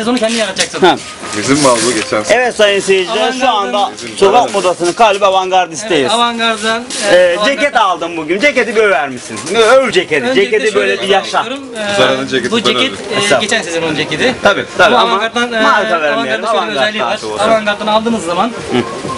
Sezonu kendin yaratacaksın. Ha. Bizim mal bu geçen sene. Evet sayın seyirciler şu anda Avantgard'ın- sokak modasının kalbi avantgardisteyiz. Evet, avantgarddan. Ee, e, ceket aldım bugün. Ceketi bir över misin? Öv ceketi. Öncelikle Ceketi şöyle böyle bir yaşa. anlatıyorum. Ee, Zara'nın ceketi Bu ben ceket e, Estağfurullah. geçen sezonun ceketi. Tabii tabii Bu ama avantgarddan, e, marka vermeyelim. avantgardın şöyle bir Avantgard özelliği var. tarzı olsun. Avantgarddan aldığınız zaman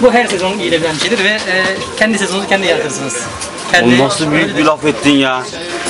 bu her sezon giyilebilen bir şeydir ve e, kendi sezonunuzu kendi yaratırsınız. Kendi, O nasıl büyük bir laf ettin ya.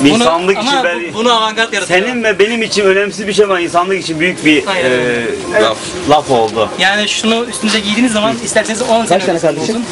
Bunu- İnsanlık ama için bu- ben... bunu avantgard yaratıyor. Senin ve benim için önemsiz bir şey ama insanlık için büyük bir Aynen e. Laf. laf oldu. Yani şunu üstünüze giydiğiniz zaman isterseniz 10 sene tane kardeşim? olsun.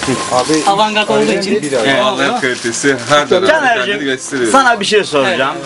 Avantgard olduğu için. Evet. Malların kalitesi her dönem kendini gösteriyor. sana bir şey soracağım.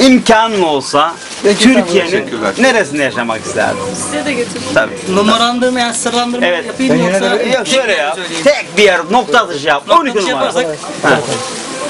İmkanın olsa Türkiye'nin neresinde yaşamak isterdin? Size de getirdim. Tabii. Numarandırma yani sırlandırma Evet. yapayım mı yoksa Yok şöyle tek ya. Tek bir yer nokta atışı yap. Nokta 12 atışı numara.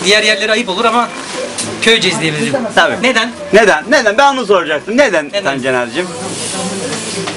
diğer yerlere ayıp olur ama Köyceğiz diyebilirim. Tabii. Neden? Neden? Neden? Ben onu soracaktım. Neden, Neden? sen Caner'cim?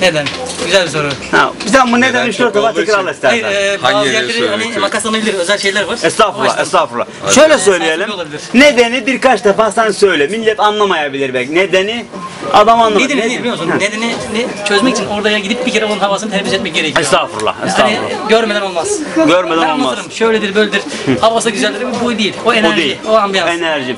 Neden? Güzel bir soru. Ha, sen bu neden Neden 3 çok 4 defa olduğu için. tekrarla Hayır, istersen. e, Hangi bazı yeri yerleri söylemek hani istiyorsun? makaslanabilir, özel şeyler var. Estağfurullah, yüzden- estağfurullah. Şöyle Ee, söyleyelim. sensibil olabilir. Nedeni birkaç defa sen söyle. Millet anlamayabilir belki. Nedeni adam anlamaz. Nedeni ne biliyor musun? Nedeni ne çözmek için oraya gidip bir kere onun havasını teneffüs etmek gerekiyor. Estağfurullah, Hani estağfurullah. görmeden olmaz. Görmeden ben olmaz. Şöyledir, böyledir. Havası güzeldir. Bu değil. O O enerji, değil. o, ambiyans. Enerji.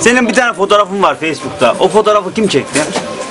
Senin bir tane fotoğrafın var Facebook'ta. O fotoğrafı kim çekti?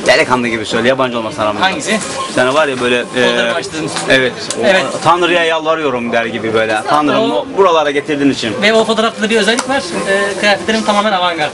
Delikanlı gibi söyle, yabancı olmasına rağmen. Hangisi? Bir tane var ya böyle... Kollarımı e, açtın. Evet. o- Evet. Tanrı'ya yalvarıyorum der gibi böyle. Tanrım O- o buralara getirdiğin için. Ve o fotoğrafta da bir özellik var. E, kıyafetlerim tamamen avantgard.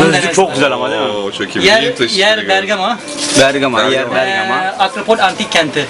Gözlük çok güzel ama değil mi? Oo çok iyi. Yer, taşıdı yer gördüm. Bergama. Bergama, yer Bergama. Bergama. Ee, Akropol Antik Kenti.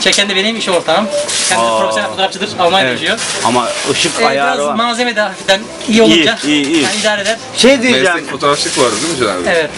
Çeken de benim iş ortağım. Kendisi Aa. profesyonel fotoğrafçıdır. Almanya'da Evet. yaşıyor. Ama ışık Ee, ayarı biraz var. malzeme de hafiften iyi olunca iyi, iyi. Yani idare eder. Şey diyeceğim. Meslek fotoğrafçılık vardı değil mi Caner Bey? Evet.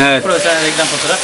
Evet. Profesyonel reklam fotoğraf.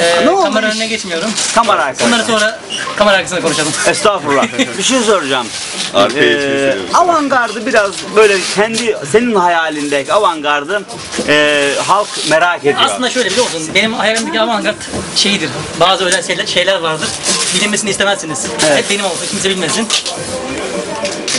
Ee, Ne oldu kamera önüne geçmiyorum. Kamera Bunları arkadaşlar. sonra kamera arkasında konuşalım. Estağfurullah. bir şey soracağım. Arkaya Ee, içeri seriyoruz. avantgardı biraz böyle kendi senin hayalindeki avantgardı e, halk merak ediyor. Aslında şöyle biliyor musun? Benim hayalimdeki avantgard şeyidir. Bazı özel şeyler, şeyler vardır. Bilinmesini istemezsiniz. Evet. Hep benim olsun, kimse bilmesin.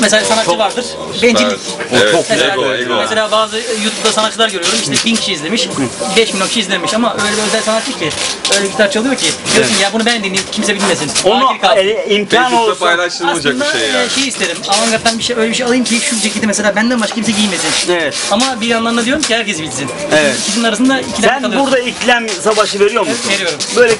Mesela sanatçı vardır. Bencillik. Evet. çok güzel Mesela, Ego, ego. mesela bazı YouTube'da sanatçılar görüyorum işte bin kişi izlemiş, 5 milyon kişi izlemiş ama öyle bir özel sanatçı ki öyle gitar çalıyor ki diyorsun ya bunu ben dinleyeyim kimse bilmesin. Onu e, imkan olsa paylaşılmayacak bir Aslında şey e, yani. şey isterim, avantgarddan bir şey, öyle bir şey alayım ki şu ceketi mesela benden başka kimse giymesin. Evet. Ama bir yandan da diyorum ki herkes bilsin. Evet. İkisinin arasında ikilem sen kalıyorsun. burada iklem savaşı veriyor musun? Evet, veriyorum. Böyle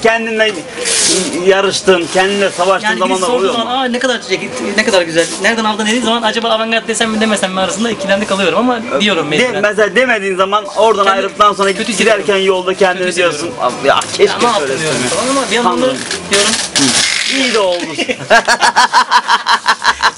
kendinle yarıştın, kendinle savaştığın Yani zamanlar oluyor zaman mu? aa ne kadar ceket, ne kadar güzel, nereden aldın dediği zaman acaba avantgard desem mi demesem mi arasında ikilemde kalıyorum ama diyorum De, mecburen. mesela demediğin zaman oradan Kendi- ayrıldıktan sonra kötü giderken hissediyorum. yolda kendini Kötü diyorsun. "Abi Ya keşke ama altın diyorum falan ama bir yandan da diyorum İyi de oldu.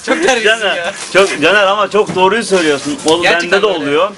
çok terbiyesiz Caner, ya. çok Caner ama çok doğruyu söylüyorsun. O Gerçekten bende de böyle. oluyor.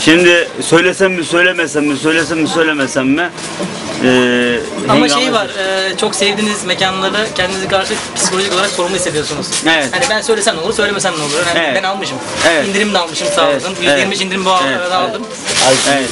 Şimdi söylesem mi söylemesem mi söylesem mi söylemesem mi ee, Ama şey var, e, çok sevdiğiniz mekanları kendinizi karşı psikolojik olarak sorumlu hissediyorsunuz. Evet. Hani ben söylesem ne olur, söylemesem ne olur. Hani Evet. ben almışım. Evet. İndirim de almışım sağ olun. Evet. %25 indirim bu Evet. arada aldım. Evet.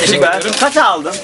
Teşekkür Süper. ediyorum. Kaç aldın?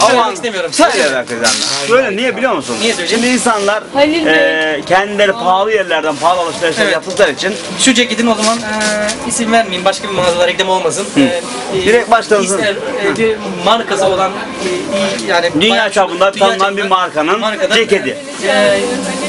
Söylemek istemiyorum. Söyle be kızım. Söyle niye biliyor musun? Niye söyleyeceğim? Şimdi insanlar Halil Bey. e, kendileri pahalı yerlerden pahalı alışverişler Evet. yaptıkları için Şu ceketin o zaman e, isim vermeyeyim, başka bir mağazada reklam olmasın. E, e, Direkt başlansın. ister, e, bir markası olan e, iyi- yani Dünya bayağı- çapında dünya tanınan bir çapında markanın markadan, ceketi. e,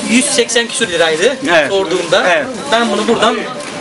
180 küsur liraydı Evet. sorduğumda. Evet. Ben bunu buradan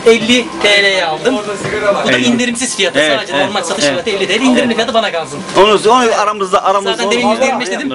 50 TL'ye aldım. Bu da 50. indirimsiz fiyatı. Evet, Sadece evet, normal satış evet. fiyatı 50 TL. İndirimli fiyatı bana kalsın. Onu, onu aramızda aramızda Zaten demin onu- %25 dedim.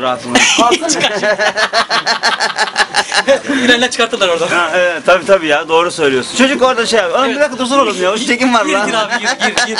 Bilenler çıkarttılar oradan. Ha, evet, tabii tabii ya doğru söylüyorsun. Çocuk orada şey yapıyor. Oğlum bir dakika dursun oğlum ya. Şu çekim var lan. gir abi gir gir gir.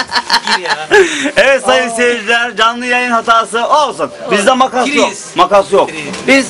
Gir ya. evet sayın seyirciler canlı yayın hatası olsun. Bizde makas yok. Kiriyiz. Makas yok. Kiriyiz. Biz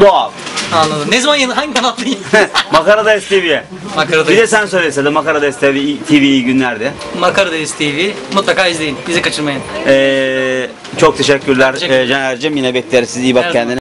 doğal. Anladım. Ne zaman yayın? Hangi kanattayım? Makarada STV'ye. Makarada Bir de sen söylese de Makarada STV TV iyi günlerdi. Makaradayız TV. Mutlaka izleyin. Bizi kaçırmayın. Ee, çok teşekkürler Teşekkür ee, Caner'cim. Yine bekleriz sizi iyi bak Her kendine.